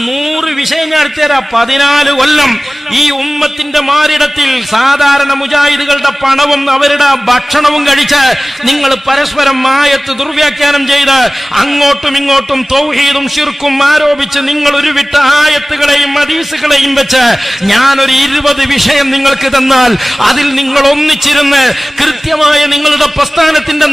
നൂറ് വിഷയം ഞാൻ എടുത്തുതരാം പതിനാല് കൊല്ലം ഈ ഉമ്മത്തിന്റെ മാറിടത്തിൽ സാധാരണ മുജാഹിദുകളുടെ പണവും അവരുടെ ഭക്ഷണവും കഴിച്ച് നിങ്ങൾ പരസ്പരം മായത്ത് ദുർവ്യാഖ്യാനം ചെയ്ത് അങ്ങോട്ടും ഇങ്ങോട്ടും തൗഹീദും ഷിർക്കും ആരോപിച്ച് നിങ്ങൾ ഒരു വിട്ട ആയത്തുകളെയും മദീസുകളെയും വെച്ച് ഞാനൊരു ഇരുപത് വിഷയം നിങ്ങൾക്ക് തന്നാൽ അതിൽ നിങ്ങൾ ഒന്നിച്ചിരുന്ന് കൃത്യമായ നിങ്ങളുടെ പ്രസ്ഥാനത്തിന്റെ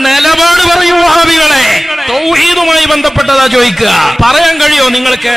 നിലപാട് പറയൂ വഹാബികളെ. തൗഹീദുമായി ബന്ധപ്പെട്ടതാ ചോദിക്കുക. പറയാൻ കഴിയോ നിങ്ങൾക്ക്?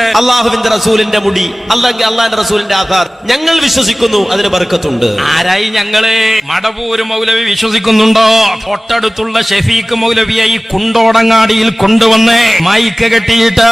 അള്ളാഹുവിന്റെ റസൂലിന്റെ മുടി അല്ലെങ്കിൽ അള്ളാഹിന്റെ റസൂലിന്റെ ആധാർ. ഞങ്ങൾ വിശ്വസിക്കുന്നു അതിന് ബർക്കത്തുണ്ട്. ആരായി ഞങ്ങൾ? മടവൂര് മൗലവി വിശ്വസിക്കുന്നുണ്ടോ? തൊട്ടടുത്തുള്ള ഷെഫീഖ് മൗലവിയായി കുണ്ടോടങ്ങാടിയിൽ കൊണ്ടുവന്ന് മൈക്ക് കെട്ടിയിട്ട്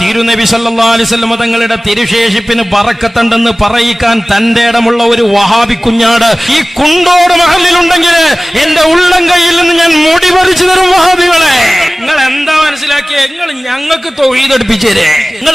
തിരുനബി സല്ലാ അലിസ്വല്ലം തങ്ങളുടെ തിരുശേഷിപ്പിന് പറക്കത്തുണ്ടെന്ന് പറയിക്കാൻ തന്റെ ഇടമുള്ള ഒരു വഹാബി കുഞ്ഞാട് ഈ കുണ്ടോട് മഹലിലുണ്ടെങ്കിൽ എന്റെ ഉള്ളം കയ്യിൽ നിന്ന് ഞാൻ മുടി പറിച്ചു തരും വഹാബികളെ. നിങ്ങൾ എന്താ മനസ്സിലാക്കിയ? നിങ്ങൾ ഞങ്ങൾക്ക് തൊഴിലെടുപ്പിച്ചേരെ നിങ്ങൾ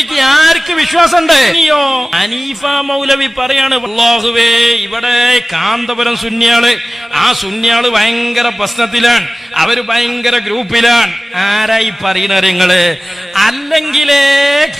പറയിപ്പിക്കുക ആർക്ക് വിശ്വാസമുണ്ട്? അനീഫ മൗലവി പറയാണ് ഇവിടെ കാന്തപുരം സുന്യാൾ ആ സുന്യാൾ ഭയങ്കര പ്രശ്നത്തിലാണ്. അവർ ഭയങ്കര ഗ്രൂപ്പിലാണ്. ആരായി പറയുന്നത് അല്ലെങ്കിലേ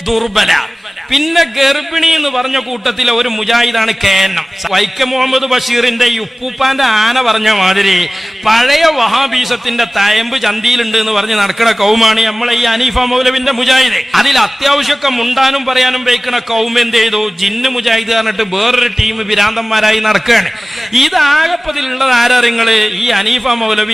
ദുർബല. പിന്നെ ഗർഭിണി എന്ന് പറഞ്ഞ കൂട്ടത്തിലെ ഒരു മുജാഹിദാണ് കേന്നം വൈക്കം മുഹമ്മദ് ബഷീറിന്റെ ഉപ്പൂപ്പാന്റെ ആന പറഞ്ഞ മാതിരി പഴയ വഹാബീസത്തിന്റെ തയമ്പ് ചന്തിയിലുണ്ട് എന്ന് പറഞ്ഞ് നടക്കുന്ന കൗമാണ് നമ്മളെ ഈ അനീഫ മൗലവിന്റെ മുജാഹിദ്. അതിൽ അത്യാവശ്യമൊക്കെ മുണ്ടാനും പറയാനും വയ്ക്കണ കൗം എന്ത് ചെയ്തു? ജിന്ന് മുജാഹിദ് പറഞ്ഞിട്ട് വേറൊരു ടീം ഭിരാന്തന്മാരായി നടക്കുകയാണ്. ഇതാകപ്പതിലുള്ളത് ആരാ നിങ്ങൾ ഈ അനീഫ മൗലവി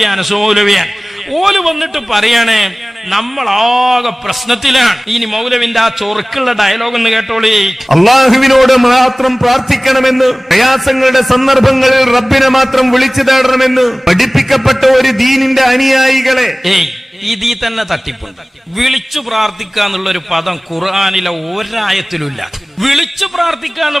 അനസു മൗലവിയാണ്. ഓൽ വന്നിട്ട് പറയണേ നമ്മളാകെ പ്രശ്നത്തിലാണ്. ഇനി മൗലവിന്റെ ആ ചൊറുക്കുള്ള ഡയലോഗ് എന്ന് കേട്ടോളി. അള്ളാഹുവിനോട് മാത്രം പ്രാർത്ഥിക്കണമെന്ന് പ്രയാസങ്ങളുടെ സന്ദർഭങ്ങളിൽ റബ്ബിനെ മാത്രം വിളിച്ചു തേടണമെന്ന് പഠിപ്പിക്കപ്പെട്ട ഒരു ദീനിന്റെ അനുയായികളെ. ഏയ് ഇതിൽ തന്നെ തട്ടിപ്പുണ്ട്. വിളിച്ചു പ്രാർത്ഥിക്കുക എന്നുള്ള ഒരു പദം ഖുർആാനിലെ ഒരായത്തിലുമില്ല. വിളിച്ചു പ്രാർത്ഥിക്കുക എന്ന്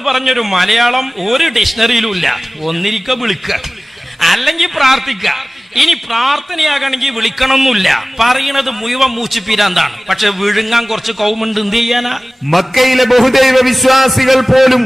പറഞ്ഞൊരു മലയാളം ഒരു ഡിക്ഷണറിയിലും ഇല്ല ഒന്നിരിക്ക വിളിക്കുക. അല്ലെങ്കിൽ പ്രാർത്ഥിക്കുക. ഇനി പ്രാർത്ഥനയാകണമെങ്കിൽ വിളിക്കണമെന്നില്ല പറയണത് മുഴുവൻ മൂച്ചിപ്പീരാന്താണ് പക്ഷെ വിഴുങ്ങാൻ കുറച്ച് കൗമുണ്ട് എന്ത് ചെയ്യാനാ? മക്കയിലെ ബഹുദൈവ വിശ്വാസികൾ പോലും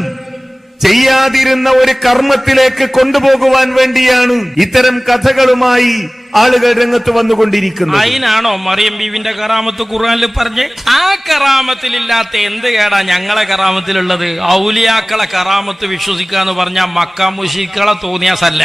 ചെയ്യാതിരുന്ന ഒരു കർമ്മത്തിലേക്ക് കൊണ്ടുപോകുവാൻ വേണ്ടിയാണ് ഇത്തരം കഥകളുമായി ആളുകൾ രംഗത്ത് വന്നുകൊണ്ടിരിക്കുന്നു അതിനാണോ മറിയം ബീവിന്റെ കറാമത്ത് ഖുർആാനിൽ പറഞ്ഞ്? ആ കറാമത്തിലില്ലാത്ത എന്ത് കേടാ ഞങ്ങളെ കറാമത്തിലുള്ളത്? ഔലിയാക്കളെ കറാമത്ത് വിശ്വസിക്കുക എന്ന് പറഞ്ഞാൽ മക്ക മുഷിക്കളെ തോന്നിയാസല്ല.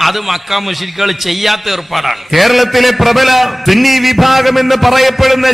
അത് മക്ക മുഷിക്കൾ ചെയ്യാത്ത ഏർപ്പാടാണ്. കേരളത്തിലെ പ്രബല സുന്നി വിഭാഗം എന്ന് പറയപ്പെടുന്ന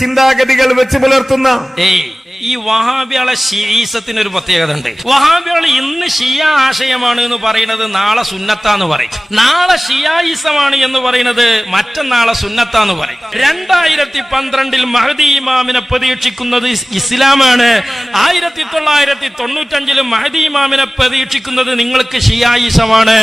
ചിന്താഗതികൾ വെച്ച് പുലർത്തുന്ന ഏയ് ഈ വഹാബിയാളെ ഷീസത്തിന് ഒരു പ്രത്യേകത ഉണ്ട് വഹാബിയാൾ ഇന്ന് ഷിയ ആശയമാണ് എന്ന് പറയുന്നത് നാളെ സുന്നത്താന്ന് പറയും. നാളെ ഷിയായിസമാണ് എന്ന് പറയുന്നത് മറ്റന്നാളെ സുന്നത്താന്ന് പറയും. രണ്ടായിരത്തി പന്ത്രണ്ടിൽ മഹദി ഇമാമിനെ പ്രതീക്ഷിക്കുന്നത് ഇസ്ലാമാണ്. ആയിരത്തി തൊള്ളായിരത്തി തൊണ്ണൂറ്റഞ്ചിൽ മഹദി ഇമാമിനെ പ്രതീക്ഷിക്കുന്നത് നിങ്ങൾക്ക് ഷിയായിസമാണ്.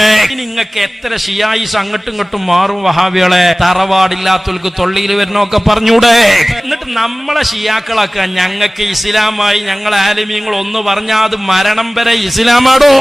നിങ്ങൾക്ക് എത്ര ഷിയായിസം അങ്ങോട്ടും ഇങ്ങോട്ടും മാറും വഹാബികളെ? തറവാടില്ലാത്തവർക്ക് തൊള്ളിയിൽ വരണമൊക്കെ പറഞ്ഞൂടെ എന്നിട്ട് നമ്മളെ ഷിയാക്കളാക്കാൻ ഞങ്ങൾക്ക് ഇസ്ലാമായി ഞങ്ങൾ ആലിമീങ്ങൾ ഒന്ന് പറഞ്ഞാൽ അത് മരണം വരെ ഇസ്ലാമാടോ?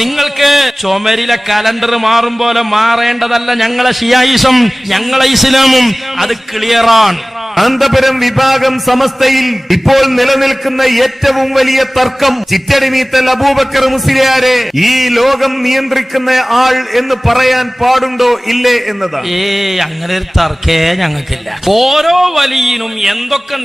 നിങ്ങൾക്ക് ചുമരിലെ കലണ്ടർ മാറും പോലെ മാറേണ്ടതല്ല ഞങ്ങളെ ഷിയായിസം ഞങ്ങളെ ഇസ്ലാമും. അത് ക്ലിയറാണ് കാന്തപുരം വിഭാഗം സമസ്തയിൽ ഇപ്പോൾ നിലനിൽക്കുന്ന ഏറ്റവും വലിയ തർക്കം ചിറ്റടിമീത്തൽ അബൂബക്കർ മുസ്ലിയാരെ ഈ ലോകം നിയന്ത്രിക്കുന്ന ആൾ എന്ന് പറയാൻ പാടുണ്ടോ ഇല്ലേ എന്നതാണ്. ഏ അങ്ങനെ ഒരു തർക്കേ ഞങ്ങൾക്കില്ല. ഓരോ വലിയനും എന്തൊക്കെ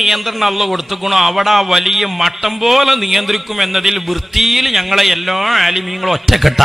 നിയന്ത്രണം അള്ള കൊടുത്തുക്കണോ അവിടെ ആ വലിയ മട്ടം പോലെ നിയന്ത്രിക്കും എന്നതിൽ വൃത്തിയിൽ ഞങ്ങളെ എല്ലാ ആലിമീങ്ങളും ഒറ്റക്കെട്ട.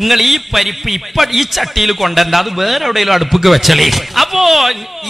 നിങ്ങൾ ഈ പരിപ്പ് ഇപ്പൊ ഈ ചട്ടിയിൽ കൊണ്ടണ്ട അത് വേറെ എവിടെയെങ്കിലും അടുപ്പിക്ക് വെച്ചളേ. അപ്പോ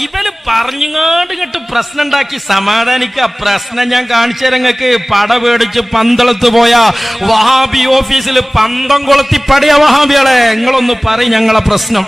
ഇവർ പറഞ്ഞുങ്ങാണ്ട് ഇങ്ങോട്ട് പ്രശ്നം ഉണ്ടാക്കി സമാധാനിക്ക. പ്രശ്നം ഞാൻ കാണിച്ചു തരങ്ങൾക്ക് പട പേടിച്ച് പന്തളത്ത് പോയ വഹാബി ഓഫീസിൽ പന്തം കൊളുത്തി പടയ വഹാബികളെ. നിങ്ങളൊന്ന് പറയും ഞങ്ങളെ പ്രശ്നം.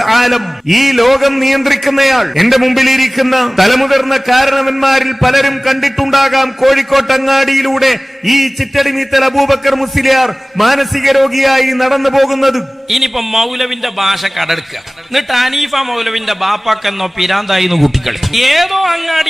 ആലം. ഈ ലോകം നിയന്ത്രിക്കുന്നയാൾ. എന്റെ മുമ്പിലിരിക്കുന്ന തലമുതിർന്ന കാരണവന്മാരിൽ പലരും കണ്ടിട്ടുണ്ടാകാം കോഴിക്കോട്ടങ്ങാടിയിലൂടെ ഈ ചിറ്റടിമീത്തൽ അബൂബക്കർ മുസ്ലിയാർ മാനസിക രോഗിയായി നടന്നു പോകുന്നത്. ഇനിയിപ്പോ മൗലവിന്റെ ഭാഷ കടടുക്കുക എന്നിട്ട് അനീഫ മൗലവിന്റെ ബാപ്പാക്കെന്നോ പിരാന്തായിന്ന് കുട്ടികൾ ഏതോ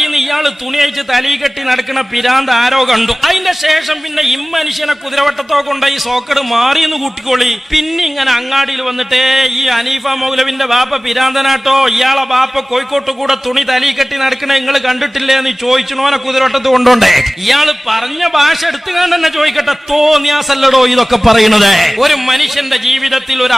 അങ്ങാടിയിൽ നിന്ന് ഇയാൾ തുണി അയച്ച് തലി കെട്ടി നടക്കുന്ന പിരാന്ത് ആരോ കണ്ടു. അതിന്റെ ശേഷം പിന്നെ ഇമ്മനുഷ്യനെ കുതിരവട്ടത്തോ കൊണ്ട് ഈ സോക്കട് മാറി എന്ന് കൂട്ടിക്കോളി. പിന്നെ ഇങ്ങനെ അങ്ങാടിയിൽ വന്നിട്ടേ ഈ അനീഫ മൗലവിന്റെ ബാപ്പ പിരാന്തനാട്ടോ ഇയാളെ ബാപ്പ കോഴിക്കോട്ട് കൂടെ തുണി തലി കെട്ടി നടക്കണേ നിങ്ങൾ കണ്ടിട്ടില്ലേ എന്ന് ചോദിച്ചണോനെ കുതിരവട്ടത്ത് കൊണ്ടോണ്ടേ ഇയാൾ പറഞ്ഞ ഭാഷ എടുത്തുകാണ്ട് തന്നെ ചോദിക്കട്ടെ തോന്നിയാസല്ലടോ ഇതൊക്കെ പറയുന്നത് ഒരു മനുഷ്യന്റെ ജീവിതത്തിൽ ഒരു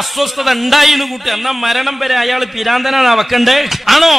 അസ്വസ്ഥത ഉണ്ടായി എന്ന് കൂട്ടി എന്നാ മരണം വരെ അയാൾ പിരാന്തനാണ് വെക്കണ്ടേ? ആണോ?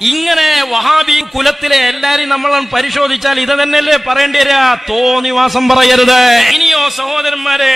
ഇങ്ങനെ വഹാബി കുലത്തിലെ എല്ലാരും നമ്മൾ പരിശോധിച്ചാൽ ഇത് തന്നെയല്ലേ പറയേണ്ടി വരിക? തോന്നിവാസം പറയരുത്. ഇനിയോ സഹോദരന്മാരെ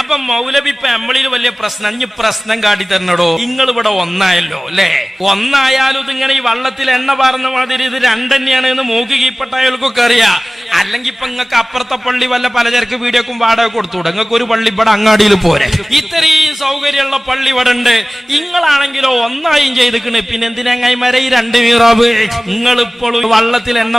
അപ്പൊ മൗലവി ഇപ്പൊ നമ്മളിൽ വലിയ പ്രശ്നം അഞ്ഞ് പ്രശ്നം കാട്ടി തരണടോ നിങ്ങൾ ഇവിടെ ഒന്നായല്ലോ അല്ലേ? ഒന്നായാലും ഇതിങ്ങനെ ഈ വള്ളത്തിൽ എണ്ണ പാർന്ന മാതിരി ഇത് രണ്ടെന്നെയാണ് എന്ന് മൂക്ക് കീപ്പട്ടായവർക്കൊക്കെ അറിയാം. അല്ലെങ്കിൽ ഇപ്പൊ നിങ്ങൾക്ക് അപ്പുറത്തെ പള്ളി വല്ല പലചരക്ക് വീടിയൊക്കെ വാടക കൊടുത്തുകൂടെ നിങ്ങൾക്ക് ഒരു പള്ളി ഇവിടെ അങ്ങാടിയിൽ പോരെ? ഇത്രയും സൗകര്യമുള്ള പള്ളി ഇവിടെ ഉണ്ട്. നിങ്ങളാണെങ്കിലോ ഒന്നായും ചെയ്തിക്കണ്. പിന്നെ എന്തിനങ്ങായിമാരെ ഈ രണ്ട് മീറാബ്? നിങ്ങൾ ഇപ്പോഴും വള്ളത്തിൽ എണ്ണ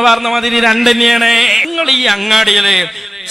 വാർന്ന മാതിരി രണ്ടെന്നെയാണ് നിങ്ങൾ ഈ അങ്ങാടിയിൽ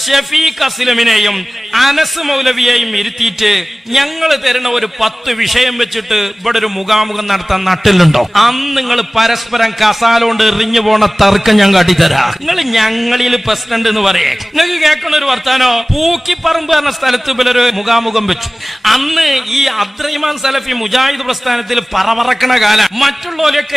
ഷഫീഖ് അസ്ലമിനെയും അനസ് മൗലവിയെയും ഇരുത്തിയിട്ട് ഞങ്ങൾ തരുന്ന ഒരു പത്ത് വിഷയം വെച്ചിട്ട് ഇവിടെ ഒരു മുഖാമുഖം നടത്താൻ നട്ടിലുണ്ടോ? അന്ന് നിങ്ങൾ പരസ്പരം കസാലോണ്ട് എറിഞ്ഞു പോണ തർക്കം ഞാൻ കാട്ടിത്തരാ. നിങ്ങൾ ഞങ്ങളിൽ പ്രസിഡന്റ് എന്ന് പറയേ. നിങ്ങൾക്ക് കേൾക്കണ ഒരു വർത്താനോ? പൂക്കിപ്പറമ്പ് പറഞ്ഞ സ്ഥലത്ത് ഇവരൊരു മുഖാമുഖം വെച്ചു. അന്ന് ഈ അദ്രൈമാൻ സലഫി മുജാഹിദ് പ്രസ്ഥാനത്തിൽ പറവറക്കണ കാലം. മറ്റുള്ളവരൊക്കെ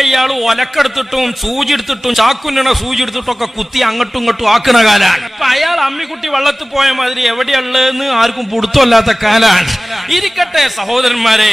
ഇയാൾ ഒലക്കെടുത്തിട്ടും സൂചി എടുത്തിട്ടും ചാക്കുന്ന സൂചി എടുത്തിട്ടും ഒക്കെ കുത്തി അങ്ങോട്ടും ഇങ്ങോട്ടും ആക്കണ കാലാണ് അപ്പൊ അയാൾ അമ്മിക്കുട്ടി വള്ളത്തിൽ പോയ മാതിരി എവിടെയുള്ളതെന്ന് ആർക്കും പുടുത്തമല്ലാത്ത കാലാണ്. ഇരിക്കട്ടെ സഹോദരന്മാരെ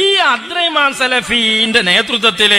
ഈ അദ്രൈമാൻ സലഫിന്റെ നേതൃത്വത്തിൽ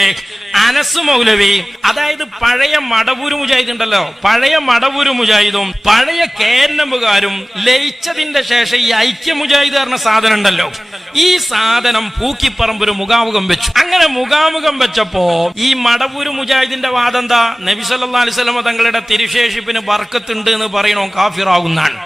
അനസ് മൗലവി അതായത് പഴയ മടവൂര് മുജാഹിദ് ഉണ്ടല്ലോ പഴയ മടവൂര് മുജാഹിദും പഴയ കേരനമ്പുകാരും ലയിച്ചതിന്റെ ശേഷം ഈ ഐക്യ മുജാഹിദ് പറഞ്ഞ സാധനം ഉണ്ടല്ലോ ഈ സാധനം പൂക്കിപ്പറമ്പൊരു മുഖാമുഖം വെച്ചു. അങ്ങനെ മുഖാമുഖം വെച്ചപ്പോ ഈ മടവൂര് മുജാഹിദിന്റെ വാദം എന്താ? നബിസല്ലാ അലിസ്ലമ തങ്ങളുടെ തിരുശേഷിപ്പിന് ബർക്കത്തുണ്ട് എന്ന് പറയണോ കാഫിറാകുന്നാണ്.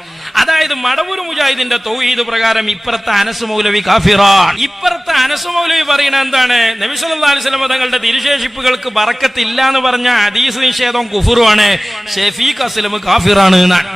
അതായത് മടവൂർ മുജാഹിദിന്റെ തൗഹീദ് പ്രകാരം ഇപ്പുറത്തെ അനസ് മൗലവി കാഫിറാണ്. ഇപ്പുറത്തെ അനസ് മൗലവി പറയണ എന്താണ്? നബി സല്ലല്ലാഹു അലൈഹി വസല്ലം തങ്ങളുടെ തിരുശേഷിപ്പുകൾക്ക് ബറക്കത്തില്ല എന്ന് പറഞ്ഞ ഹദീസ് നിഷേധം കുഫുറുമാണ് ഷെഫീഖ് അസ്ലം കാഫിറാണ് എന്നാണ്.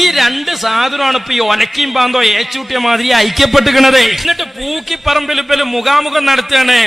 ഈ രണ്ട് സാധുരാണ് ഇപ്പൊ ഈ ഒലക്കിയും പാന്തോ ഏച്ചൂട്ടിയ മാതിരി ഐക്യപ്പെട്ടുകണത് എന്നിട്ട് പൂക്കിപ്പറമ്പിൽ ഇപ്പൽ മുഖാമുഖം നടത്തുകയാണ്.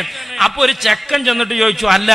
അപ്പൊ ഒരു ചെക്കൻ ചെന്നിട്ട് ചോദിച്ചു അല്ല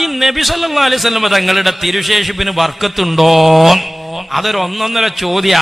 ഈ നബി സല്ലല്ലാഹു അലൈഹി വസല്ലം തങ്ങളുടെ തിരുശേഷിപ്പിന് ബർക്കത്തുണ്ടോ? അതൊരു ഒന്നൊന്നര ചോദ്യ.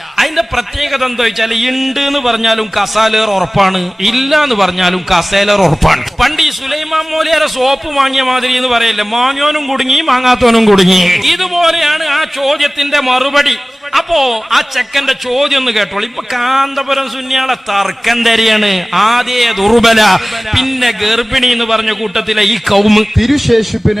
അതിന്റെ പ്രത്യേകത എന്താ വെച്ചാൽ ഉണ്ട് എന്ന് പറഞ്ഞാലും കസാലേർ ഉറപ്പാണ്. ഇല്ല എന്ന് പറഞ്ഞാലും കസേലർ ഉറപ്പാണ്. പണ്ട് ഈ സുലൈമാൻ മോലിയാരെ സോപ്പ് വാങ്ങിയ മാതിരി എന്ന് പറയല്ലേ മാങ്ങിയോനും കുടുങ്ങി മാങ്ങാത്തോനും കുടുങ്ങി. ഇതുപോലെയാണ് ആ ചോദ്യത്തിന്റെ മറുപടി. അപ്പോ ആ ചെക്കന്റെ ചോദ്യം ഒന്ന് കേട്ടോളൂ. ഇപ്പൊ കാന്തപുരം സുന്യാളെ തർക്കം തരികയാണ്. ആദ്യ ദുർബല. പിന്നെ ഗർഭിണി എന്ന് പറഞ്ഞ കൂട്ടത്തിലെ ഈ കൗമ്. തിരുശേഷിപ്പിന്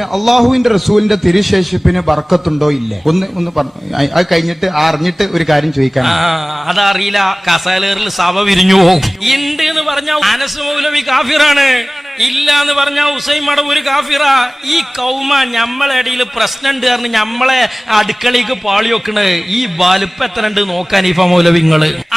അള്ളാഹുവിന്റെ റസൂലിന്റെ തിരുശേഷിപ്പിന് ബർക്കത്തുണ്ടോ ഇല്ലേ? ഒന്ന് ഒന്ന് പറഞ്ഞു അത് കഴിഞ്ഞിട്ട് അറിഞ്ഞിട്ട് ഒരു കാര്യം ചോദിക്കാൻ ആ, അതറിയില്ല. കസാലേറിൽ സഭ വിരിഞ്ഞു പോകും. ഉണ്ട് എന്ന് പറഞ്ഞ അനസ് മൗലവി കാഫിറാണ്. ഇല്ല എന്ന് പറഞ്ഞ ഉസൈൻ ഒരു കാഫിറ. ഈ കൗമ ഞമ്മളെ ഇടയിൽ പ്രശ്നമുണ്ട് കാരണം ഞമ്മളെ അടുക്കളയ്ക്ക് പാളി വെക്കണേ ഈ വലുപ്പം എത്ര ഉണ്ട് നോക്കാൻ ഇഫ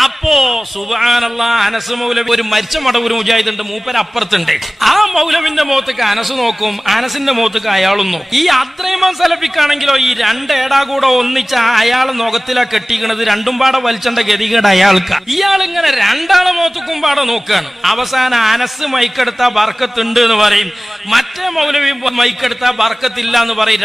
അപ്പോ സുബാനുള്ള അനസ് മൗലവി ഒരു മരിച്ച മടവൂര് മുജാഹിദ് ഉണ്ട് മൂപ്പര അപ്പുറത്തുണ്ട്. ആ മൗലവിന്റെ മുഖത്തേക്ക് അനസ് നോക്കും അനസിന്റെ മുഖത്തേക്ക് അയാളും നോക്കും. ഈ അത്രയും സലഫിക്കാണെങ്കിലോ ഈ രണ്ട് ഏടാ കൂടെ ഒന്നിച്ച അയാൾ മുഖത്തിലാ കെട്ടിക്കണത് രണ്ടും പാടെ വലിച്ചണ്ട ഗതികേട് അയാൾക്ക്. ഇയാൾ ഇങ്ങനെ രണ്ടാളെ മുഖത്തേക്കും പാടെ നോക്കുകയാണ് അവസാനം അനസ് മൈക്കെടുത്ത ബർക്കത്തുണ്ട് എന്ന് പറയും. മറ്റേ മൗലവി മൈക്കെടുത്ത ബർക്കത്തില്ല എന്ന് പറയും.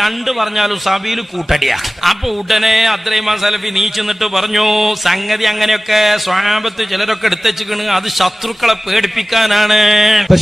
രണ്ട് പറഞ്ഞാലും സഭയിൽ കൂട്ടടിയാ. അപ്പൊ ഉടനെ അദ്രൈമാൻ സലഫി നീ ചെന്നിട്ട് പറഞ്ഞു സംഗതി അങ്ങനെയൊക്കെ സ്വാപത്ത് ചിലരൊക്കെ എടുത്തച്ചിക്കണ് അത് ശത്രുക്കളെ പേടിപ്പിക്കാനാണ്.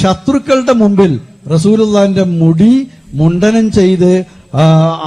ശത്രുക്കളുടെ മുമ്പിൽ റസൂലുള്ളാന്റെ മുടി മുണ്ടനം ചെയ്ത്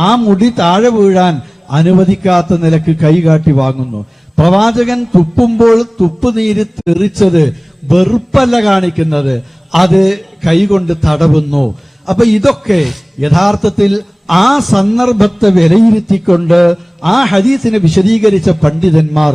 ആ മുടി താഴെ വീഴാൻ അനുവദിക്കാത്ത നിലയ്ക്ക് കൈകാട്ടി വാങ്ങുന്നു. പ്രവാചകൻ തുപ്പുമ്പോൾ തുപ്പുനീര് തെറിച്ചത് വെറുപ്പല്ല കാണിക്കുന്നത്. അത് കൈകൊണ്ട് തടവുന്നു. അപ്പൊ ഇതൊക്കെ യഥാർത്ഥത്തിൽ ആ സന്ദർഭത്തെ വിലയിരുത്തിക്കൊണ്ട് ആ ഹദീസിനെ വിശദീകരിച്ച പണ്ഡിതന്മാർ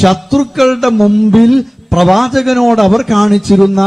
ശത്രുക്കളുടെ മുമ്പിൽ പ്രവാചകനോട് അവർ കാണിച്ചിരുന്ന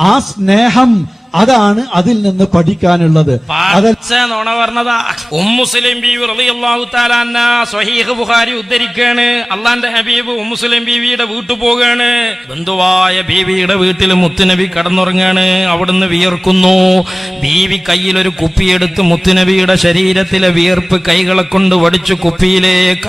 ആ സ്നേഹം അതാണ് അതിൽ നിന്ന് പഠിക്കാനുള്ളത്. അത്. പച്ച നുണ പറഞ്ഞതാ. ഉമ്മുസ്ലിം ബീവി റളിയല്ലാഹു തആല സ്വഹീഹ് ബുഖാരി ഉദ്ധരിക്കാണ്. അള്ളാന്റെ ഹബീബ് ഉമ്മുസ്ലിം ബീവിയുടെ വീട്ടിൽ പോകാണ്. ബന്ധുവായ ബീവിയുടെ വീട്ടിൽ മുത്തുനബി കടന്നുറങ്ങാണ്. അവിടുന്ന് വിയർക്കുന്നു. ബീവി കയ്യിൽ ഒരു കുപ്പിയെടുത്ത് മുത്തുനബിയുടെ ശരീരത്തിലെ വിയർപ്പ് കൈകളെ കൊണ്ട് വടിച്ചു കുപ്പിയിലേക്ക്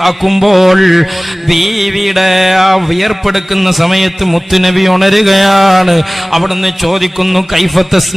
ആക്കുമ്പോൾ ബീവിയുടെ ആ വിയർപ്പെടുക്കുന്ന സമയത്ത് മുത്തുനബി ഉണരുകയാണ്. അവിടുന്ന് ചോദിക്കുന്നു കൈഫത്ത്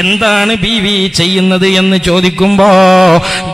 എന്താണ് ബീവി ചെയ്യുന്നത് എന്ന് ചോദിക്കുമ്പോ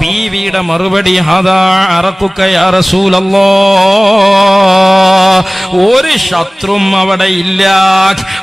ബീവിയുടെ മറുപടി ഹദാ അറക്കുക്കയാ റസൂലല്ലോ. ഒരു ശത്രും അവിടെ ഇല്ല.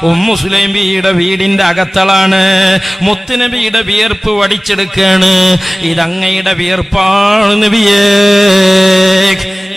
ഉമ്മുസ്ലൈം ബിയുടെ വീടിന്റെ അകത്തളാണ്. മുത്തുനബിയുടെ വിയർപ്പ് വടിച്ചെടുക്കാണ്. ഇതങ്ങയുടെ വിയർപ്പാണ് നബിയേ.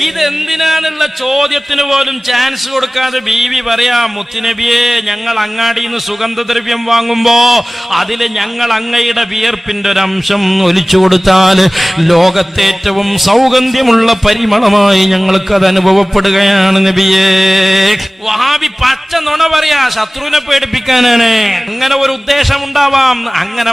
ഇതെന്തിനാന്നുള്ള ചോദ്യത്തിന് പോലും ചാൻസ് കൊടുക്കാതെ ബീവി പറയാ മുത്തുനബിയെ ഞങ്ങൾ അങ്ങാടിയിൽ നിന്ന് സുഗന്ധദ്രവ്യം വാങ്ങുമ്പോ അതിൽ ഞങ്ങൾ അങ്ങയുടെ വിയർപ്പിന്റെ ഒരു അംശം ഒലിച്ചു കൊടുത്താൽ ലോകത്തേറ്റവും സൗഗന്ധ്യമുള്ള പരിമളമായി ഞങ്ങൾക്ക് അത് അനുഭവപ്പെടുകയാണ് നബിയേ വഹാബി പച്ച നുണ പറയാ ശത്രുവിനെ പേടിപ്പിക്കാനാണ്. അങ്ങനെ ഒരു ഉദ്ദേശം ഉണ്ടാവാം. അങ്ങനെ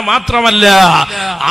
മാത്രമല്ല.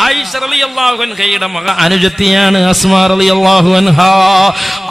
ആയിഷ റളിയല്ലാഹു അൻഹയുടെ മക അനുജത്തിയാണ് അസ്മാ റളിയല്ലാഹു അൻഹ.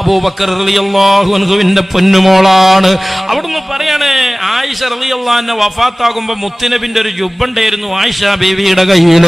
അബൂബക്കർ റളിയല്ലാഹു അൻഹുവിന്റെ പൊന്നുമോളാണ്. അവിടുന്ന് പറയാണ് ആയിഷ റളിയല്ലാഹുവിനെ വഫാത്താകുമ്പോ മുത്തിനബിന്റെ ഒരു ജുബ്ബുണ്ടായിരുന്നു ആയിഷ ബീവിയുടെ കയ്യിൽ.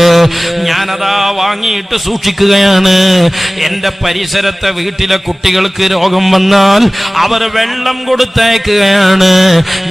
ഞാനതാ വാങ്ങിയിട്ട് സൂക്ഷിക്കുകയാണ്. എന്റെ പരിസരത്തെ വീട്ടിലെ കുട്ടികൾക്ക് രോഗം വന്നാൽ അവർ വെള്ളം കൊടുത്തേക്കുകയാണ്.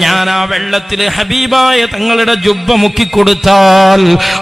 ഞാൻ ആ വെള്ളത്തിൽ ഹബീബായ തങ്ങളുടെ ജുബ്ബ മുക്കിക്കൊടുത്താൽ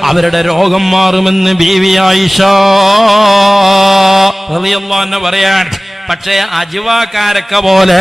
അവരുടെ രോഗം മാറുമെന്ന് ബീവി ആയിഷ റളിയല്ലാഹു അൻഹ പറയാൻ. പക്ഷേ അജിവാക്കാരൊക്കെ പോലെ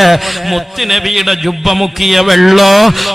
മുത്തുനബിയുടെ ജുബ്ബ മുക്കിയ വെള്ളോ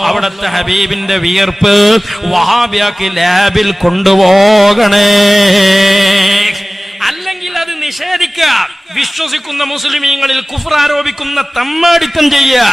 അവിടുത്തെ ഹബീബിന്റെ വിയർപ്പ് വഹാബിയാക്കി ലാബിൽ കൊണ്ടുപോകണേ. നിഷേധിക്കുക വിശ്വസിക്കുന്ന മുസ്ലിമീങ്ങളിൽ കുഫർ ആരോപിക്കുന്ന തമ്മാടിത്തം ചെയ്യുക.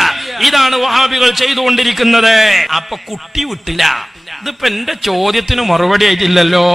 ഇതാണ് വഹാബികൾ ചെയ്തുകൊണ്ടിരിക്കുന്നത്. അപ്പൊ കുട്ടി വിട്ടില്ല. ഇതിപ്പോ എന്റെ ചോദ്യത്തിന് മറുപടി ആയിട്ടില്ലല്ലോ.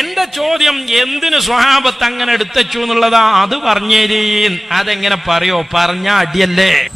എന്റെ ചോദ്യം എന്തിന് സ്വഹാബത്ത് അങ്ങനെ എടുത്തച്ചു എന്നുള്ളതാ അത് പറഞ്ഞേരീ. അതെങ്ങനെ പറയോ? പറഞ്ഞ അടിയല്ലേ.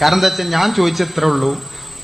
കാരണം എന്താ വെച്ചാൽ ഞാൻ ചോദിച്ചത്രേ ഉള്ളൂ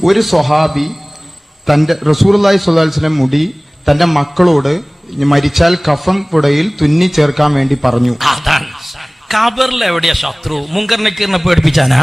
ഒരു സ്വഹാബി തന്റെ റസൂർലായി സുല്ലാസ്ലം മുടി തന്റെ മക്കളോട് മരിച്ചാൽ കഫം പുടയിൽ തുന്നി ചേർക്കാൻ വേണ്ടി പറഞ്ഞു. അതാണ്. കബറിൽ എവിടെയാ ശത്രു? മുങ്കറിനെ പേടിപ്പിച്ചാനാ?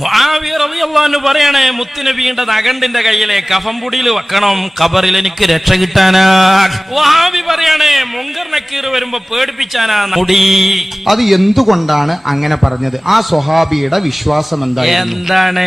മുആവിയ റളിയല്ലാഹു അൻഹു പറയണേ മുത്തുനബിയുടെ നഗണ്ടിന്റെ കയ്യിലെ കഫംപുടിയിൽ വെക്കണം കബറിൽ എനിക്ക് രക്ഷ കിട്ടാനാ. വഹാബി പറയണേ മുങ്കർ നക്കീർ വരുമ്പോ പേടിപ്പിച്ചാനാ മുടി അത് എന്തുകൊണ്ടാണ് അങ്ങനെ പറഞ്ഞത്? ആ സ്വഹാബിയുടെ വിശ്വാസം എന്താ എന്താണ്?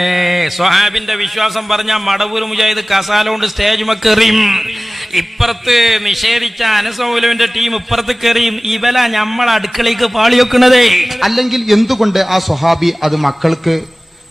സ്വഹാബിന്റെ വിശ്വാസം പറഞ്ഞ മടവൂർ മുജാഹിദ് കസാലോണ്ട് സ്റ്റേജ് മക്കേറിയും ഇപ്പുറത്ത് നിഷേധിച്ച അനസൗലുവിന്റെ ടീം ഇപ്പുറത്ത് കയറിയും ഇവല നമ്മൾ അടുക്കളയ്ക്ക് പാളി വെക്കണതേ അല്ലെങ്കിൽ എന്തുകൊണ്ട് ആ സ്വഹാബി അത് മക്കൾക്ക്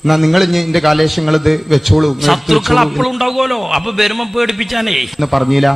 "എന്നാ നിങ്ങൾ ഇനി എന്റെ കാലേശങ്ങൾ ഇത് വെച്ചോളൂ ശത്രുക്കൾ വെച്ചോളൂ" അപ്പോഴും ഉണ്ടാകുമല്ലോ അപ്പൊ വരുമ്പോ പേടിപ്പിച്ചാനേ എന്ന് പറഞ്ഞില്ല.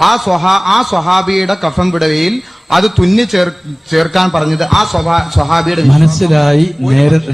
ആ സ്വഹാ ആ സ്വഹാബിയുടെ കഫം വിടവയിൽ അത് തുന്നി ചേർ ചേർക്കാൻ പറഞ്ഞത് ആ സ്വഭാ സ്വഹാബിയുടെ മനസ്സിലായി.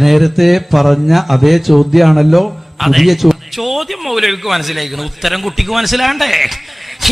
നേരത്തെ പറഞ്ഞ അതേ ചോദ്യമാണല്ലോ. പുതിയ ചോദ്യം മൗലവിക്ക് മനസ്സിലായിക്കണം. ഉത്തരം കുട്ടിക്ക് മനസ്സിലാണ്ടേ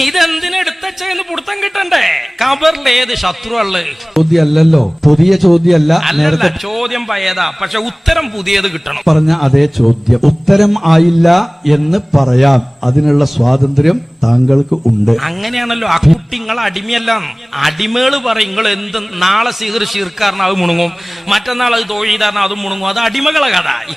ഇതെന്തിനെടുത്തച്ചെന്ന് പുടുത്തം കിട്ടണ്ടേ? കബറിൽ ഏത് ശത്രു ഉള്ളത് ചോദ്യമല്ലല്ലോ. പുതിയ ചോദ്യമല്ല. അല്ലല്ല നേരത്തെ ചോദ്യം പഴയതാ. പക്ഷെ ഉത്തരം പുതിയത് കിട്ടണം. പറഞ്ഞ അതേ ചോദ്യം. ഉത്തരം ആയില്ല എന്ന് പറയാം. അതിനുള്ള സ്വാതന്ത്ര്യം താങ്കൾക്ക് ഉണ്ട്. അങ്ങനെയാണല്ലോ. ആ കുട്ടി നിങ്ങൾ അടിമയല്ല. അടിമകൾ പറയും നിങ്ങൾ എന്ത് നാളെ സീർ ശീർക്കാരന അത് മുണുങ്ങും. മറ്റന്നാൾ അത് തോഴിതാരണം അത് മുണുങ്ങും. അത് അടിമകളെ കഥ. ഈ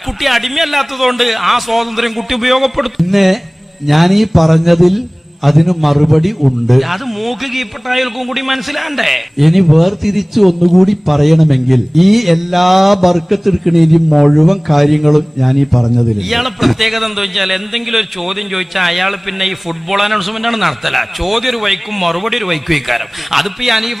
കുട്ടി അടിമയല്ലാത്തതുകൊണ്ട് ആ സ്വാതന്ത്ര്യം കുട്ടി ഉപയോഗപ്പെടുത്തും. പിന്നെ ഞാൻ ഈ പറഞ്ഞതിൽ അതിന് മറുപടി ഉണ്ട്. അത് മൂക്ക് കീപ്പട്ടായൽക്കും കൂടി മനസ്സിലാണ്ടേ ഇനി വേർതിരിച്ച് ഒന്നുകൂടി പറയണമെങ്കിൽ ഈ എല്ലാ ബർക്കത്തെടുക്കണേലും മുഴുവൻ കാര്യങ്ങളും ഞാൻ ഈ പറഞ്ഞതിൽ ഇയാളെ പ്രത്യേകത എന്താ വെച്ചാൽ എന്തെങ്കിലും ഒരു ചോദ്യം ചോദിച്ചാൽ അയാൾ പിന്നെ ഈ ഫുട്ബോൾ അനൗൺസ്മെന്റ് ആണ് നടത്തല. ചോദ്യം ഒരു വൈക്കും മറുപടി ഒരു വൈക്കും ഇക്കാരം. അതിപ്പോ ഈ അനീഫ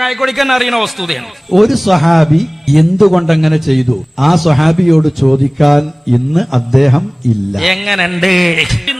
കായക്കൊടിക്കാൻ അറിയണ വസ്തുതയാണ്. ഒരു സഹാബി എന്തുകൊണ്ടങ്ങനെ ചെയ്തു? ആ സഹാബിയോട് ചോദിക്കാൻ ഇന്ന് അദ്ദേഹം ഇല്ല. എങ്ങനുണ്ട് ഇത്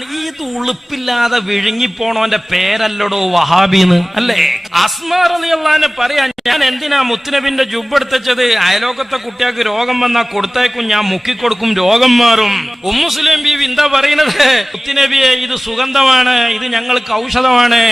ഉളുപ്പില്ലാതെ വിഴുങ്ങിപ്പോണോന്റെ പേരല്ലടോ വഹാബിന്ന് അല്ലേ? അസ്മാർ അലിയല്ലാനെ പറയാ ഞാൻ എന്തിനാ മുത്തുനബിന്റെ ജുബെടുത്തത് അയലോകത്തെ കുട്ടികൾക്ക് രോഗം വന്നാ കൊടുത്തേക്കും ഞാൻ മുക്കിക്കൊടുക്കും രോഗം മാറും. ഉമ്മുസ്ലിം ബീവി എന്താ പറയുന്നത്? മുത്തുനബിയെ ഇത് സുഗന്ധമാണ് ഇത് ഞങ്ങൾക്ക് ഔഷധമാണ്.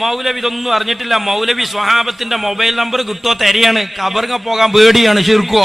മൗലവി ഇതൊന്നും അറിഞ്ഞിട്ടില്ല. മൗലവി സ്വഹാബത്തിന്റെ മൊബൈൽ നമ്പർ കിട്ടുമോ തരികയാണ് കബറിങ്ങ പോകാൻ പേടിയാണ് ചീർക്കോ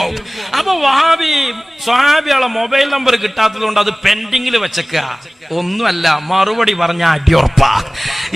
അപ്പൊ വഹാബി സ്വഹാബിയാളെ മൊബൈൽ നമ്പർ കിട്ടാത്തത് കൊണ്ട് അത് പെൻഡിങ്ങിൽ വെച്ചേക്ക. ഒന്നുമല്ല മറുപടി പറഞ്ഞ അടിയുറപ്പാ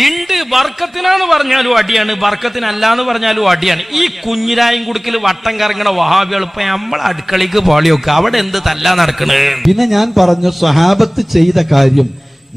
ഇണ്ട് വർക്കത്തിനാന്ന് പറഞ്ഞാലും അടിയാണ് വർക്കത്തിനല്ല എന്ന് പറഞ്ഞാലും അടിയാണ്. ഈ കുഞ്ഞിരായും കുടുക്കിൽ വട്ടം കറങ്ങണ വഹാബികൾ ഇപ്പൊ നമ്മളെ അടുക്കളയ്ക്ക് പാളി വെക്കുക അവിടെ എന്ത് തല്ല നടക്കണേ? പിന്നെ ഞാൻ പറഞ്ഞു സ്വഹാബത്ത് ചെയ്ത കാര്യം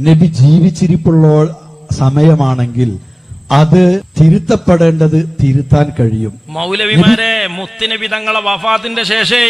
നബി ജീവിച്ചിരിപ്പുള്ള സമയമാണെങ്കിൽ അത് തിരുത്തപ്പെടേണ്ടത് തിരുത്താൻ കഴിയും. മൗലവിമാരെ മുത്തിന് തങ്ങളെ വഫാത്തിന്റെ ശേഷേ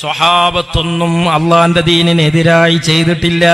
സ്വഹാബത്തൊന്നും അള്ളാന്റെ ദീനിനെതിരായി ചെയ്തിട്ടില്ല.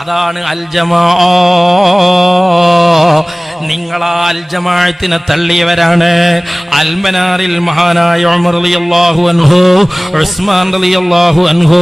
അതാണ് അൽജമാ നിങ്ങളാൽ ജമാഅത്തിനെ തള്ളിയവരാണ്. അൽമനാറിൽ മഹാനായ ഉമർ റളിയല്ലാഹു അൻഹു ഉസ്മാൻ റളിയല്ലാഹു അൻഹു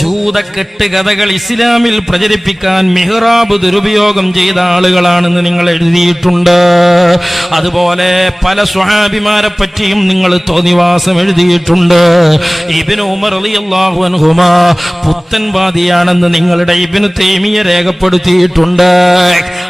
ജൂതക്കെട്ട് കഥകൾ ഇസ്ലാമിൽ പ്രചരിപ്പിക്കാൻ മിഹ്റാബ് ദുരുപയോഗം ചെയ്ത ആളുകളാണെന്ന് നിങ്ങൾ എഴുതിയിട്ടുണ്ട്. അതുപോലെ പല സ്വഹാബിമാരെ പറ്റിയും നിങ്ങൾ തോന്നിവാസം എഴുതിയിട്ടുണ്ട്. ഇബിന് ഉമർ റളിയല്ലാഹു അൻഹുമ പുത്തൻവാദിയാണെന്ന് നിങ്ങളുടെ ഇബിന് തേമിയ രേഖപ്പെടുത്തിയിട്ടുണ്ട്.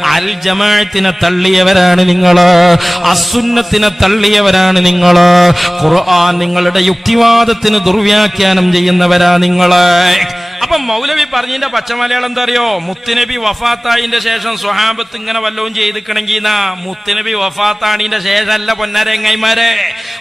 അൽ ജമാഅത്തിനെ തള്ളിയവരാണ് നിങ്ങൾ അസുന്നത്തിനെ തള്ളിയവരാണ് നിങ്ങൾ ഖുർആൻ നിങ്ങളുടെ യുക്തിവാദത്തിന് ദുർവ്യാഖ്യാനം ചെയ്യുന്നവരാ നിങ്ങൾ. അപ്പൊ മൗലവി പറഞ്ഞതിന്റെ പച്ചമലയാളം എന്താ അറിയോ? മുത്തുനബി വഫാത്തായിന്റെ ശേഷം സ്വഹാബത്ത് ഇങ്ങനെ വല്ലതും ചെയ്തിക്കണെങ്കിൽ മുത്തുനബി വഫാത്താണിന്റെ ശേഷം അല്ല പൊന്നരങ്ങൈമാരെ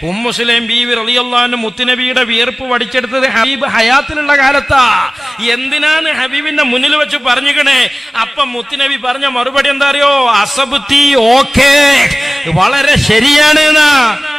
ഉമ്മുസ്ലിം ബീവി റളിയല്ലാഹു മുത്തുനബിയുടെ വിയർപ്പ് പഠിച്ചെടുത്തത് ഹബീബ് ഹയാത്തിലുള്ള കാലത്താ. എന്തിനാണ് ഹബീബിന്റെ മുന്നിൽ വെച്ച് പറഞ്ഞിക്കണേ? അപ്പൊ മുത്തുനബി പറഞ്ഞ മറുപടി എന്താ അറിയോ? അസബുത്തി ഓക്കേ. വളരെ ശരിയാണ് എന്നാ.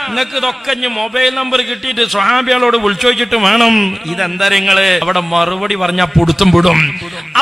നിങ്ങൾക്ക് ഇതൊക്കെ മൊബൈൽ നമ്പർ കിട്ടിയിട്ട് സ്വഹാബികളോട് വിളിച്ചു ചോദിച്ചിട്ട് വേണം. ഇതെന്താ നിങ്ങൾ? അവിടെ മറുപടി പറഞ്ഞാൽ പുടുത്തും പിടും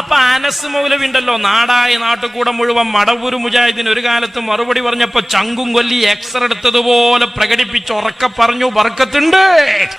അപ്പൊ അനസ് മൗലവിണ്ടല്ലോ നാടായ നാട്ടുകൂടം മുഴുവൻ മടവൂര് മുജാഹിദിന് ഒരു കാലത്ത് മറുപടി പറഞ്ഞപ്പോ ചങ്കും കൊല്ലി എക്സർ എടുത്തതുപോലെ പ്രകടിപ്പിച്ച് ഉറക്കെ പറഞ്ഞു വറക്കത്തുണ്ട്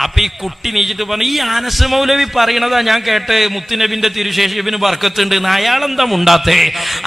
അപ്പൊ ഈ കുട്ടി നീച്ചിട്ട് പറഞ്ഞു ഈ അനസ് മൗലവി പറയണതാ ഞാൻ കേട്ട് മുത്തുനബിന്റെ തിരുശേഷിപ്പിന് വറക്കത്തുണ്ട് അയാൾ അയാളെന്താ മുണ്ടാത്തേ?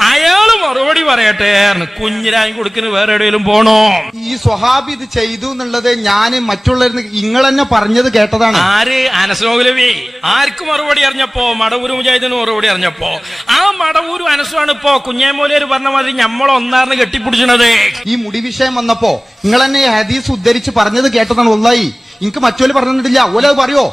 അയാൾ മറുപടി പറയട്ടെ കുഞ്ഞിരായി കൊടുക്കുന്ന വേറെ എവിടെയെങ്കിലും പോണോ? ഈ സ്വഹാബി ഇത് ചെയ്തു എന്നുള്ളത് ഞാൻ മറ്റുള്ളവരിന്ന് നിങ്ങൾ തന്നെ പറഞ്ഞത് കേട്ടതാണ്. ആര് അനസോലവി ആർക്ക് മറുപടി അറിഞ്ഞപ്പോ? മടവൂര് മുജാഹിദിന് മറുപടി അറിഞ്ഞപ്പോ? ആ മടവൂരും അനസുമാണ് ഇപ്പോ കുഞ്ഞേമൂലര് പറഞ്ഞ മാതിരി നമ്മൾ ഒന്നാറിന് കെട്ടിപ്പിടിച്ചത് ഈ മുടി വിഷയം വന്നപ്പോ നിങ്ങൾ തന്നെ ഈ ഹദീസ് ഉദ്ധരിച്ച് പറഞ്ഞത് കേട്ടതാണ് ഒന്നായി എനിക്ക് മറ്റോൽ പറഞ്ഞിട്ടില്ല. ഓല അത് പറയോ?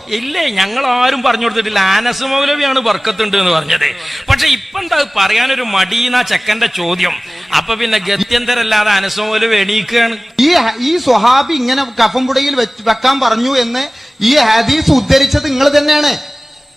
ഇല്ലേ ഞങ്ങൾ ആരും പറഞ്ഞു കൊടുത്തിട്ടില്ല. ആനസ് മൗലവിയാണ് വർക്കത്തുണ്ട് എന്ന് പറഞ്ഞത്. പക്ഷെ ഇപ്പൊ എന്താ പറയാനൊരു മടീന ചെക്കന്റെ ചോദ്യം. അപ്പൊ പിന്നെ ഗത്യന്തരല്ലാതെ അനസ് മൗലവി എണീക്കുകയാണ് ഈ ഈ സ്വഹാബി ഇങ്ങനെ കഫംപുടയിൽ വെക്കാൻ പറഞ്ഞു എന്ന് ഈ ഹദീസ് ഉദ്ധരിച്ചത് നിങ്ങൾ തന്നെയാണ്.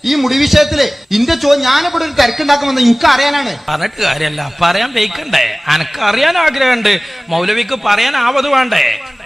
ഈ മുടി വിഷയത്തിൽ ഇന്റെ ചോ ഞാനിവിടെ ഒരു തിരക്കുണ്ടാക്കുമെന്ന് എനിക്ക് അറിയാനാണ്. പറഞ്ഞിട്ട് കാര്യമല്ല പറയാൻ വെയ്ക്കണ്ടേ അനക്ക് അറിയാൻ ആഗ്രഹമുണ്ട്. മൗലവിക്ക് പറയാൻ ആവത് വേണ്ടേ?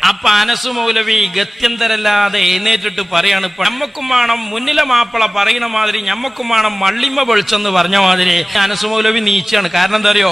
അപ്പൊ അനസ് മൗലവി ഗത്യന്തരല്ലാതെ എഴുന്നേറ്റിട്ട് പറയാണ് ഇപ്പൊ ഞമ്മക്കും വേണം മുന്നിലെ മാപ്പിള പറയുന്ന മാതിരി ഞമ്മക്കും വേണം മള്ളിമ വെളിച്ചെന്ന് പറഞ്ഞ മാതിരി അനസ് മൗലവി നീച്ചാണ്. കാരണം എന്താ അറിയോ?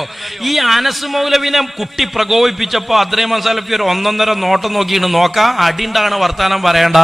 ഈ അനസ് മൗലവിനെ കുട്ടി പ്രകോപിപ്പിച്ചപ്പോ അത്രയും മസാലപ്പി ഒരു ഒന്നൊന്നര നോട്ടം നോക്കിയിട്ട് നോക്കാം അടിണ്ടാണ് വർത്താനം പറയേണ്ട.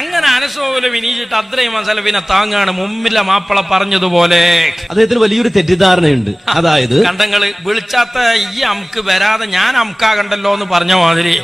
അങ്ങനെ അനസ് മൗലവി നീച്ചിട്ട് അത്രയും മസാലപ്പിനെ താങ്ങാണ് മുമ്പിലെ മാപ്പിള പറഞ്ഞതുപോലെ. അദ്ദേഹത്തിന് വലിയൊരു തെറ്റിദ്ധാരണയുണ്ട്. അതായത് കണ്ടങ്ങൾ വിളിച്ചാത്ത ഈ അമുക്ക് വരാതെ ഞാൻ അമുക്കാകണ്ടല്ലോ എന്ന് പറഞ്ഞ മാതിരി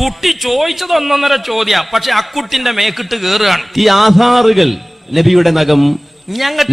കുട്ടി ചോദിച്ചത് ഒന്നൊന്നര ചോദ്യ. പക്ഷെ അക്കുട്ടിന്റെ മേക്കിട്ട് കേറുകയാണ്. ഈ ആധാറുകൾ നബിയുടെ നഖം ഞങ്ങട്ട്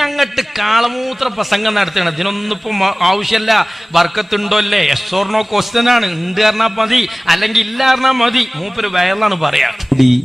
ഞങ്ങട്ട് കാളമൂത്ര പ്രസംഗം നടത്തണം. ഇതിനൊന്നും ഇപ്പം ആവശ്യമല്ല വർക്കത്തുണ്ടോ അല്ലേ എസ്ഓർണോ ക്വസ്റ്റ്യൻ ആണ്. ഉണ്ട് പറഞ്ഞാ മതി. അല്ലെങ്കിൽ ഇല്ല പറഞ്ഞാ മതി. മൂപ്പര് വയലാണ് പറയാ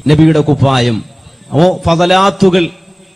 നബിയുടെ കുപ്പായം. ഓ ഫതലാത്തുകൾ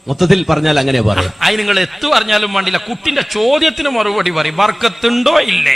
മൊത്തത്തിൽ പറഞ്ഞാൽ അങ്ങനെ പറയാം. അതിന് നിങ്ങൾ എത്തു പറഞ്ഞാലും വേണ്ടില്ല. കുട്ടിന്റെ ചോദ്യത്തിന് മറുപടി പറയും. വർക്കത്തുണ്ടോ ഇല്ലേ?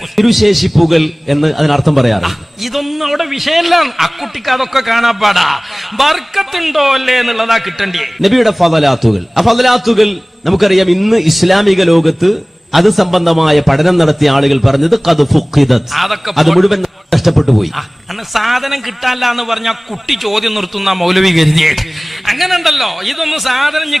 തിരുശേഷിപ്പുകൾ എന്ന് അതിനർത്ഥം പറയാറുണ്ട്. ഇതൊന്നും അവിടെ വിഷയമല്ല. അക്കുട്ടിക്ക് അതൊക്കെ കാണാപ്പാടാ വർക്കത്തുണ്ടോ അല്ലേ എന്നുള്ളതാ കിട്ടണ്ടേ നബിയുടെ ഫതലാത്തുകൾ ആ ഫതലാത്തുകൾ നമുക്കറിയാം ഇന്ന് ഇസ്ലാമിക ലോകത്ത് അത് സംബന്ധമായ പഠനം നടത്തിയ ആളുകൾ പറഞ്ഞത് കത് ഫുക്കിദത്ത്. അതൊക്കെ അത് മുഴുവൻ നഷ്ടപ്പെട്ടു പോയി. അന്ന് സാധനം കിട്ടാല്ല എന്ന് പറഞ്ഞ കുട്ടി ചോദ്യം നിർത്തുന്ന മൗലവി കരുതിയത് അങ്ങനെ ഉണ്ടല്ലോ ഇതൊന്നും സാധനം ഇനി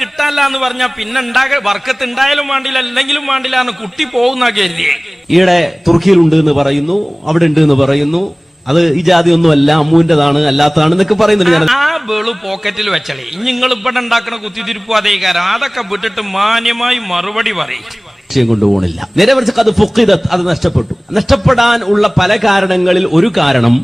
കിട്ടാല്ല എന്ന് പറഞ്ഞ പിന്നെ ഉണ്ടാക വർക്കത്ത് ഉണ്ടായാലും വേണ്ടില്ല അല്ലെങ്കിലും വേണ്ടില്ല എന്ന് കുട്ടി പോകുന്ന കരുതിയേ ഈയിടെ തുർക്കിയിലുണ്ട് എന്ന് പറയുന്നു അവിടെ ഉണ്ട് എന്ന് പറയുന്നു. അത് ഈ ജാതി ഒന്നും അല്ല അമ്മുവിന്റേതാണ് അല്ലാത്തതാണ് എന്നൊക്കെ പറയുന്നുണ്ട് ഞാൻ. ആ ബേൾ പോക്കറ്റിൽ വെച്ചളേ. നിങ്ങൾ ഇവിടെ ഉണ്ടാക്കുന്ന കുത്തിതിരിപ്പ് അതേ കാരം അതൊക്കെ വിട്ടിട്ട് മാന്യമായി മറുപടി പറയും. ലക്ഷ്യം കൊണ്ടുപോകണില്ല നേരെ മറിച്ച് അത് ഫുക്കിദത്ത് അത് നഷ്ടപ്പെട്ടു. നഷ്ടപ്പെടാൻ ഉള്ള പല കാരണങ്ങളിൽ ഒരു കാരണം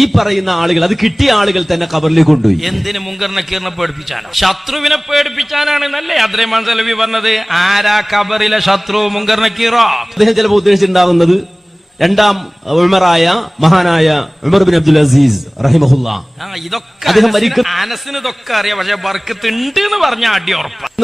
ഈ പറയുന്ന ആളുകൾ അത് കിട്ടിയ ആളുകൾ തന്നെ കബറിലേക്ക് കൊണ്ടുപോയി. എന്തിന് നക്കീറിനെ പേടിപ്പിച്ചാനോ? ശത്രുവിനെ പേടിപ്പിച്ചാനാണ് നല്ലേ അദ്രൈമാൻ സലവി പറഞ്ഞത്? ആരാ കബറിലെ ശത്രു മുങ്കർണക്കീറോ അദ്ദേഹം ചിലപ്പോൾ ഉദ്ദേശിച്ചിട്ടുണ്ടാകുന്നത് രണ്ടാം ഉമറായ മഹാനായ ഉമർ ബിൻ അബ്ദുൽ അസീസ് റഹിമഹുല്ല. ഇതൊക്കെ അദ്ദേഹം അനസിന് ഇതൊക്കെ അറിയാം. പക്ഷെ ബർക്കത്ത് ഉണ്ട് എന്ന് പറഞ്ഞ അടി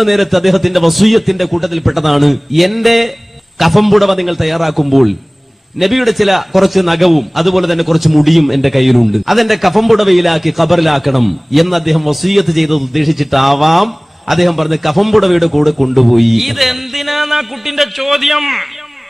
നേരത്തെ അദ്ദേഹത്തിന്റെ വസൂയത്തിന്റെ കൂട്ടത്തിൽപ്പെട്ടതാണ്. എന്റെ കഫംപുടവ നിങ്ങൾ തയ്യാറാക്കുമ്പോൾ നബിയുടെ ചില കുറച്ച് നഖവും അതുപോലെ തന്നെ കുറച്ച് മുടിയും എന്റെ കയ്യിലുണ്ട്. അതെന്റെ കഫംപുടവയിലാക്കി കബറിലാക്കണം എന്ന് അദ്ദേഹം വസൂയത്ത് ചെയ്തത് ഉദ്ദേശിച്ചിട്ടാവാം. അദ്ദേഹം പറഞ്ഞ് കഫംപുടവയുടെ കൂടെ കൊണ്ടുപോയി. ഇത് എന്തിനാ കുട്ടിന്റെ ചോദ്യം?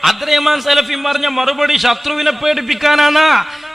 അദ്രൈമാൻ സലഫി പറഞ്ഞ മറുപടി ശത്രുവിനെ പേടിപ്പിക്കാനാണ്.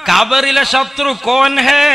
കബറിലെ ശത്രു കോൻ ഹേ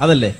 അതല്ലേ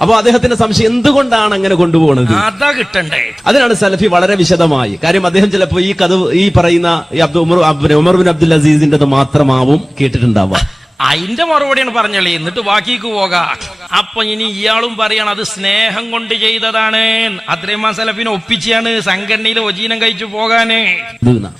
അപ്പൊ അദ്ദേഹത്തിന്റെ സംശയം എന്തുകൊണ്ടാണ് അങ്ങനെ കൊണ്ടുപോകുന്നത് അതാ കിട്ടണ്ടേ. അതിനാണ് സലഫി വളരെ വിശദമായി. കാര്യം അദ്ദേഹം ചിലപ്പോ ഈ കഥ ഈ പറയുന്ന ഈ അബ്ദു ഉമർ ഉമർ ബിൻ അബ്ദുൽ അസീസിന്റേത് മാത്രമാവും കേട്ടിട്ടുണ്ടാവുക. അതിന്റെ മറുപടിയാണ് പറഞ്ഞളി. എന്നിട്ട് ബാക്കിക്ക് പോകാം. അപ്പൊ ഇനി ഇയാളും പറയണം അത് സ്നേഹം കൊണ്ട് ചെയ്തതാണ്. അത്രയും സലഫിനെ ഒപ്പിച്ചാണ് സംഘടനയിൽ ഒജീനം കഴിച്ചു പോകാന്.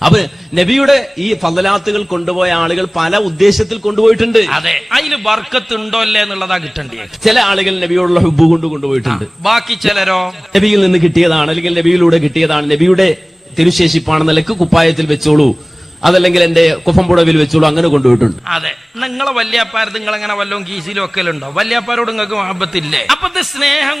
അപ്പൊ നബിയുടെ ഈ ഫലലാത്തുകൾ കൊണ്ടുപോയ ആളുകൾ പല ഉദ്ദേശത്തിൽ കൊണ്ടുപോയിട്ടുണ്ട്. അതെ. അതിൽ ബർക്കത്ത് ഉണ്ടോ അല്ലേ എന്നുള്ളതാ കിട്ടണ്ടേ. ചില ആളുകൾ നബിയോടുള്ള ഹുബ് കൊണ്ട് കൊണ്ടുപോയിട്ടുണ്ട്. ബാക്കി ചിലരോ? നബിയിൽ നിന്ന് കിട്ടിയതാണ് അല്ലെങ്കിൽ നബിയിലൂടെ കിട്ടിയതാണ്. നബിയുടെ തിരുശേഷിപ്പാണ് നിലയ്ക്ക് കുപ്പായത്തിൽ വെച്ചോളൂ. അതല്ലെങ്കിൽ എന്റെ കുഫംപുടവിൽ വെച്ചോളൂ അങ്ങനെ കൊണ്ടുപോയിട്ടുണ്ട്. അതെ. നിങ്ങളെ വല്യാപ്പാരത് നിങ്ങൾ അങ്ങനെ വല്ലതും കീസിലും ഒക്കെ ഉണ്ടോ വല്യാപ്പാരോട് നിങ്ങൾക്ക് മഹബത്തില്ലേ അപ്പൊ സ്നേഹം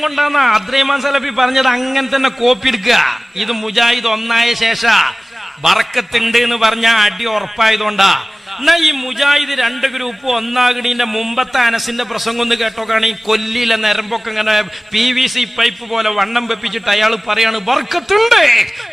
കൊണ്ടാണ് അദ്രൈമാൻ സലഫി പറഞ്ഞത് അങ്ങനെ തന്നെ കോപ്പി എടുക്കുക. ഇത് മുജാഹിദ് ഒന്നായ ശേഷ. ബറക്കത്തുണ്ട് എന്ന് പറഞ്ഞ അടി ഉറപ്പായതുകൊണ്ടാ. എന്നാ ഈ മുജാഹിദ് രണ്ട് ഗ്രൂപ്പ് ഒന്നാകണീന്റെ മുമ്പത്തെ അനസിന്റെ പ്രസംഗം ഒന്ന് കേട്ടോക്കാണ്. ഈ കൊല്ലിയിലെ നരമ്പൊക്കെ ഇങ്ങനെ പി വി സി പൈപ്പ് പോലെ വണ്ണം വെപ്പിച്ചിട്ട് അയാൾ പറയാണ് വർക്കത്തുണ്ട്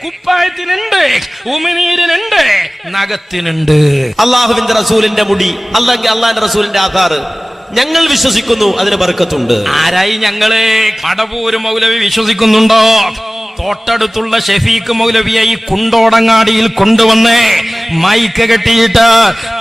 കുപ്പായത്തിനുണ്ട് ഉമിനീരിനുണ്ട് നഖത്തിനുണ്ട്. അള്ളാഹുവിന്റെ റസൂലിന്റെ മുടി അല്ലെങ്കിൽ അള്ളാഹിന്റെ റസൂലിന്റെ ആധാറ് ഞങ്ങൾ വിശ്വസിക്കുന്നു അതിന് ബർക്കത്തുണ്ട് ആരായി ഞങ്ങൾ? കടപൂര് മൗലവി വിശ്വസിക്കുന്നുണ്ടോ? തൊട്ടടുത്തുള്ള ഷെഫീഖ് മൗലവിയെ ഈ കുണ്ടോടങ്ങാടിയിൽ കൊണ്ടുവന്ന്. മൈക്ക് കെട്ടിയിട്ട്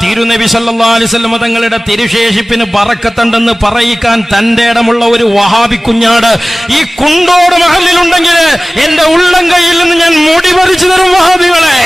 തിരുനബി സല്ലല്ലാഹു അലൈഹി വസല്ലം തങ്ങളുടെ തിരുശേഷിപ്പിന് പറക്കത്തുണ്ടെന്ന് പറയിക്കാൻ തന്റെ ഇടമുള്ള ഒരു വഹാബി കുഞ്ഞാട് ഈ കുണ്ടോട് മഹലിലുണ്ടെങ്കിൽ എന്റെ ഉള്ളം കയ്യിൽ നിന്ന് ഞാൻ മുടി പറിച്ചു തരും വഹാബികളെ.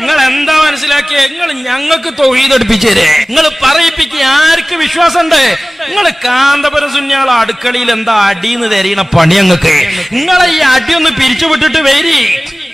നിങ്ങൾ എന്താ മനസ്സിലാക്കിയത് നിങ്ങൾ ഞങ്ങൾക്ക് തൊഴിലെടുപ്പിച്ചു തരേ നിങ്ങൾ പറയിപ്പിക്കുക. ആർക്ക് വിശ്വാസമുണ്ട്? നിങ്ങൾ കാന്തപുരം സുന്യാളെ അടുക്കളയിൽ എന്താ അടിന്ന് തരീണ പണി ഞങ്ങൾക്ക്? നിങ്ങളെ ഈ അടി ഒന്ന് പിരിച്ചു വിട്ടിട്ട് വരി.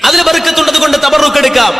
അതിന് ബർക്കത്തുള്ളത് കൊണ്ട് തബറുക്ക് എടുക്കാം.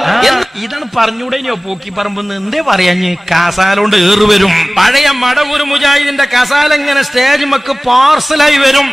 ഇതാണ് പറഞ്ഞൂടേനോ പൂക്കി പറമ്പെന്ന് എന്തേ പറയാഞ്ഞ് കാസാലോണ്ട് ഏറുവരും പഴയ മടവൂർ മുജാഹിദിന്റെ കസാല ഇങ്ങനെ സ്റ്റേജ് മക്ക് പാർസലായി വരും.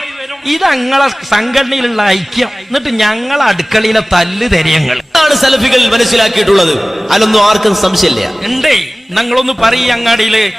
ഇത് ഞങ്ങളെ സംഘടനയിലുള്ള ഐക്യം. എന്നിട്ട് ഞങ്ങളെ അടുക്കളയിലെ തല്ല് തരയങ്ങൾ ഇതാണ് സലഫികൾ മനസ്സിലാക്കിയിട്ടുള്ളത്. അതിലൊന്നും ആർക്കും സംശയമില്ല. ഉണ്ടേ. ഞങ്ങളൊന്ന് പറയ അങ്ങാടിയിൽ.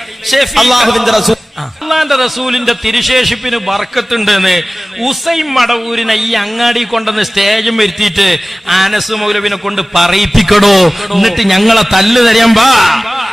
അള്ളാഹുവിന്റെ റസൂൽ അള്ളാന്റെ റസൂലിന്റെ തിരുശേഷിപ്പിന് ബർക്കത്തുണ്ടെന്ന് ഉസൈൻ മടവൂരിനെ ഈ അങ്ങാടി കൊണ്ടെന്ന് സ്റ്റേജും വരുത്തിയിട്ട് ആനസ് മൗലവിനെ കൊണ്ട് പറയിപ്പിക്കടോ. എന്നിട്ട് ഞങ്ങളെ തല്ല് തരാൻ പാ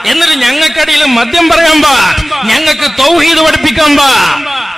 എന്നിട്ട് ഞങ്ങൾക്കടിയിൽ മദ്യം പറയാൻ പാ ഞങ്ങൾക്ക് തൗഹീദ് പഠിപ്പിക്കാൻ പാ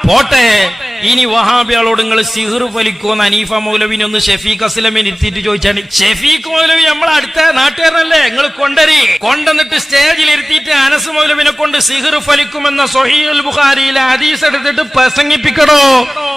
പോട്ടെ. ഇനി വഹാബികളോട് നിങ്ങൾ സിഹർ ഫലിക്കോന്ന് അനീഫ മൗലവിനെ ഒന്ന് ഷെഫീഖ് അസ്ലമിനെ ഇരുത്തിയിട്ട് ചോദിച്ചാണ് ഷെഫീഖ് മൗലവി നമ്മളെ അടുത്ത നാട്ടുകാരനല്ലേ? നിങ്ങൾ കൊണ്ടരി കൊണ്ടുവന്നിട്ട് സ്റ്റേജിൽ ഇരുത്തിയിട്ട് അനസ് മൗലവിനെ കൊണ്ട് സിഹർ ഫലിക്കുമെന്ന സൊഹീൽ ബുഖാരിയിലെ ഹദീസ് എടുത്തിട്ട് പ്രസംഗിപ്പിക്കടോ.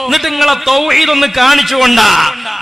എന്നിട്ട് നിങ്ങളെ തൗഹീദൊന്ന് കാണിച്ചുകൊണ്ടാ.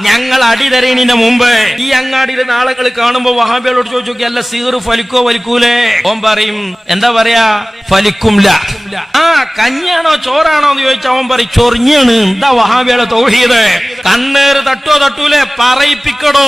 ഞങ്ങൾ അടി തരേണിന്റെ മുമ്പ്. ഈ അങ്ങാടിയിലെ നാളുകൾ കാണുമ്പോ വഹാബികളോട് ചോദിച്ചു നോക്കി അല്ല സിഹർ ഫലിക്കോ വലിക്കൂലേ? ഓം പറയും എന്താ പറയാ? ഫലിക്കുംല. ആ കഞ്ഞാണോ ചോറാണോ? എന്ന് ചോദിച്ചാൽ അവൻ പറയും ചൊറിഞ്ഞാണ് എന്താ വഹാബിയുടെ തൗഹീദ്? കണ്ണേറ് തട്ടോ തട്ടൂലെ? പറയിപ്പിക്കടോ.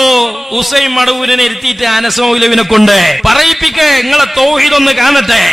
ഉസൈൻ മടവൂരിനെ ഇരുത്തിയിട്ട് അനസമൗലവിനെ കൊണ്ട് പറയിപ്പിക്കേ. നിങ്ങളെ തൗഹീദ് ഒന്ന് കാണട്ടെ.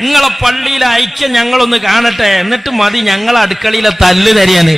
നിങ്ങളെ പള്ളിയിലെ ഐക്യം ഞങ്ങളൊന്ന് കാണട്ടെ. എന്നിട്ട് മതി ഞങ്ങൾ അടുക്കളയിലെ തല്ല് തരിയാണ്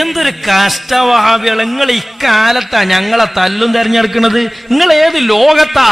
എന്തൊരു കഷ്ട വഹാബികൾ നിങ്ങൾ ഇക്കാലത്താ ഞങ്ങളെ തല്ലും തെരഞ്ഞെടുക്കുന്നത്. നിങ്ങൾ ഏത് ലോകത്താ?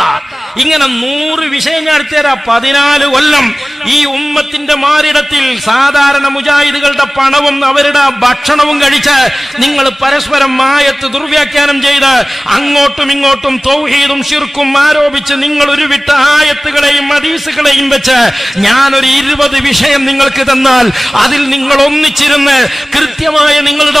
ഇങ്ങനെ നൂറ് വിഷയം ഞാൻ എടുത്തുതരാ പതിനാല് കൊല്ലം ഈ ഉമ്മത്തിന്റെ മാറിടത്തിൽ സാധാരണ മുജാഹിദുകളുടെ പണവും അവരുടെ ഭക്ഷണവും കഴിച്ച് നിങ്ങൾ പരസ്പരം മായത്ത് ദുർവ്യാഖ്യാനം ചെയ്ത് അങ്ങോട്ടും ഇങ്ങോട്ടും തൗഹീദും ശിർക്കും ആരോപിച്ച് നിങ്ങൾ ഒരു വിട്ട ആയത്തുകളെയും ഹദീസുകളെയും വെച്ച് ഞാനൊരു ഇരുപത് വിഷയം നിങ്ങൾക്ക് തന്നാൽ അതിൽ നിങ്ങൾ ഒന്നിച്ചിരുന്ന് കൃത്യമായ നിങ്ങളുടെ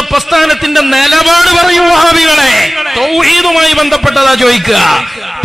പ്രസ്ഥാനത്തിന്റെ നിലപാട് പറയൂ വഹാബികളെ തൗഹീദുമായി ബന്ധപ്പെട്ടതാ ചോദിക്കുക.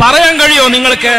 പറയാൻ കഴിയോ നിങ്ങൾക്ക്?